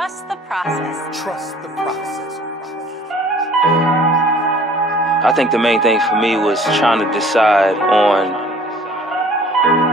Trust the process. Trust the process. I think the main thing for me was trying to decide on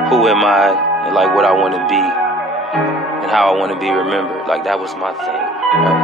who am I and like what I want to be and how I want to be remembered. Like that was my thing. Right?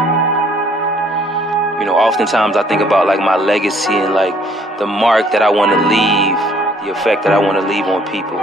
You know, oftentimes I think about like my legacy and like the mark that I want to leave, the effect that I want to leave on people.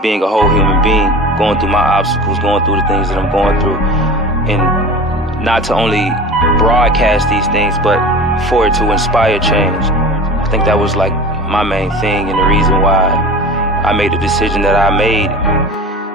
Being a whole human being, going through my obstacles, going through the things that I'm going through, and not to only broadcast these things, but for it to inspire change. I think that was like my main thing and the reason why I made the decision that I made.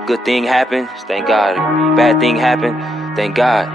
Good thing happened, thank God. Bad thing happened, thank God.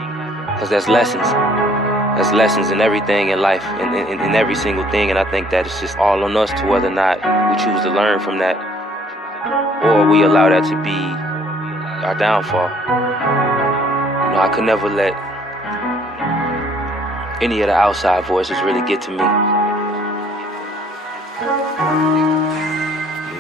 Because that's lessons. That's lessons in everything in life, in, in, in every single thing. And I think that it's just all on us to whether or not we choose to learn from that or we allow that to be our downfall. You know, I could never let any of the outside voices really get to me. Give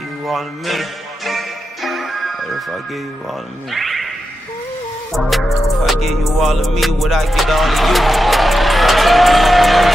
you all of me. What if I give you all of me? If I give you all of me, would I get all of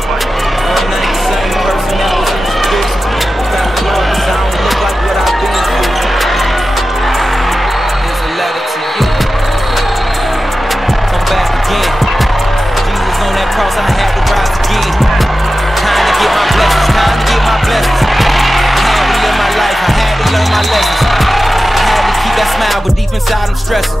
but deep inside I'm stressing.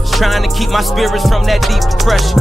Just trying to keep my spirits from that deep depression.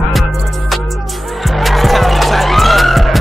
Time to tighten up.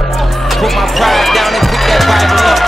Put my pride down and pick that Bible up.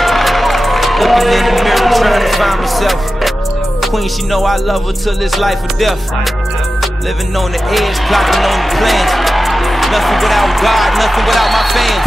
Looking in the mirror, trying to find myself. Queen, she know I love her till it's life or death. Living on the edge, plotting on the plans. Nothing without God, nothing without my fans.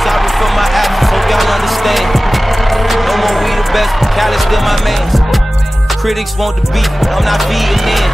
Sorry for my actions, hope y'all understand. No more we the best, Khaled still my man. Critics want the beat, I'm not feeding in.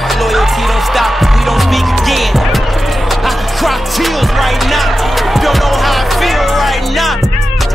My loyalty don't stop, we don't speak again. Can tears right now, don't know how I feel right now.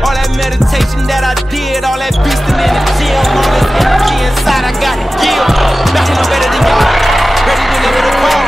All that meditation that I did, all that beasting in the gym, all this energy inside, I got to give. Knocking I'm better than y'all, ready whenever the call.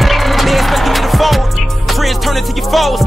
They expecting me to fold, friends turn into your foes.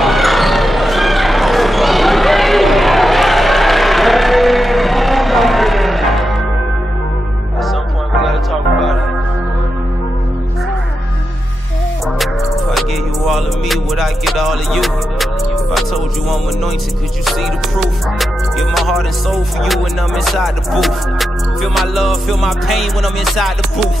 Love, feel my pain when I'm inside the booth.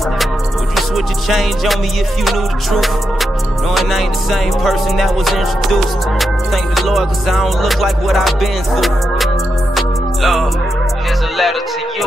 Would you switch a change on me if you knew the truth? Knowing I ain't the same person that was introduced. Thank the Lord, cause I don't look like what I've been through. Love, here's a letter to you.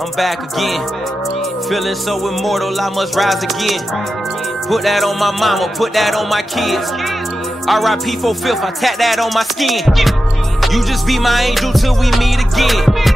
I'm back again. Feeling so immortal, I must rise again. Put that on my mama, put that on my kids. RIP for filth, I tat that on my skin. You just be my angel till we meet again.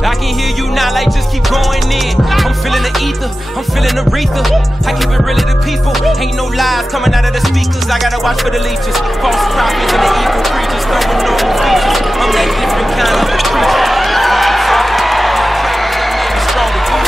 I can hear you now, like just keep going in. I'm feeling the ether, I'm feeling the reefer. I keep it real to the people. Ain't no lies coming out of the speakers. I gotta watch for the leeches. False prophets and the evil preachers, throwing normal features. I'm that different kind of a creature.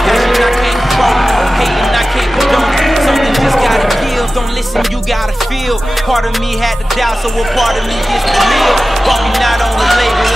Passion I can't control, hating I can't condone. Something just gotta give. Don't listen, you gotta feel. Part of me had to doubt, so a part of me gets to live. Walking out on the label,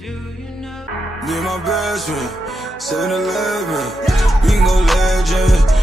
Me and my best friend, 7-Eleven, we can go legend.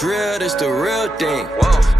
Drill, this the real thing.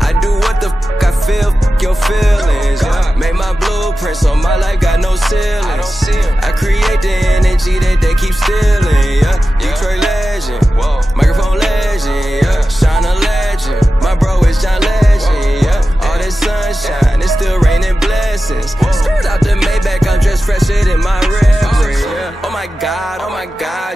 I do what the fuck I feel, fuck your feelings. Yeah. Uh, Made my blueprint so my life got no ceilings. I create the energy that they keep stealing. Yeah, Detroit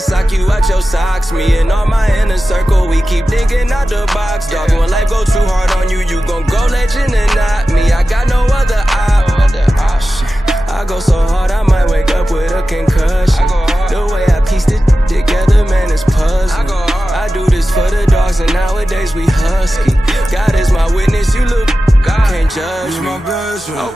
sock you out your socks. Me and all my inner circle, we keep thinking out the box. Dog, when life go too hard on you, you gon' go legend and not me. I got no other option. I go so hard, I might wake up with a concussion. The way I pieced it together, man, it's puzzling. I do this for the dogs, and nowadays we husky. God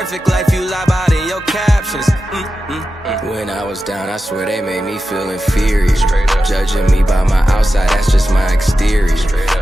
perfect life you lie about in your captions. Mm, mm, mm. When I was down, I swear they made me feel inferior. Judging me by my outside, that's just my exterior.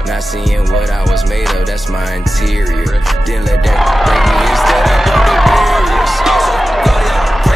Not seeing what I was made of, that's my interior. Didn't let that break me instead, I broke the barriers. So, go.